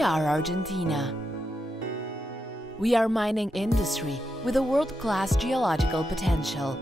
are Argentina. We are mining industry with a world-class geological potential.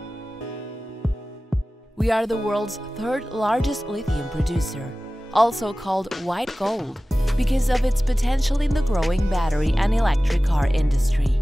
We are the world's third largest lithium producer, also called white gold because of its potential in the growing battery and electric car industry.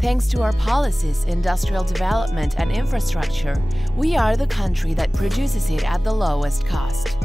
Thanks to our policies, industrial development and infrastructure, we are the country that produces it at the lowest cost.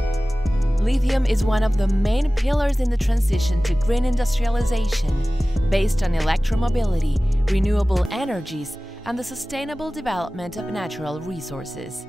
Lithium is one of the main pillars in the transition to green industrialization, based on electromobility, renewable energies, and the sustainable development of natural resources.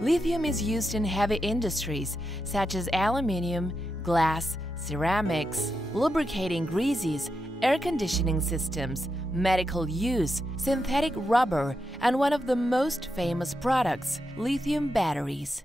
Lithium is used in heavy industries such as aluminium, glass, ceramics, lubricating greases, air conditioning systems, medical use, synthetic rubber, and one of the most famous products, lithium batteries.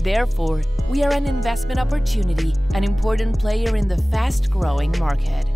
Therefore, we are an investment opportunity, an important player in the fast-growing market.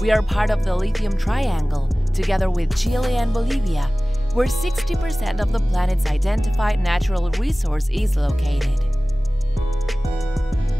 We are part of the Lithium Triangle, together with Chile and Bolivia, where 60% of the planet's identified natural resource is located.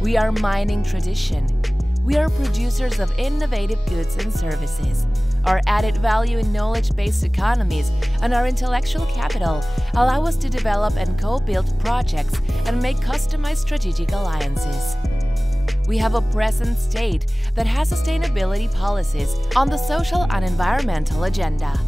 We are mining tradition. We are producers of innovative goods and services. Our added value in knowledge-based economies and our intellectual capital allow us to develop and co-build projects and make customized strategic alliances. We have a present state that has sustainability policies on the social and environmental agenda.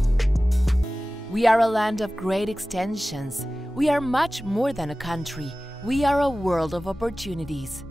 We are a land of great extensions. We are much more than a country. We are a world of opportunities.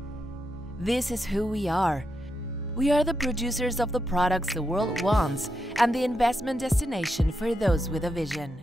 This is who we are. We are the producers of the products the world wants and the investment destination for those with a vision.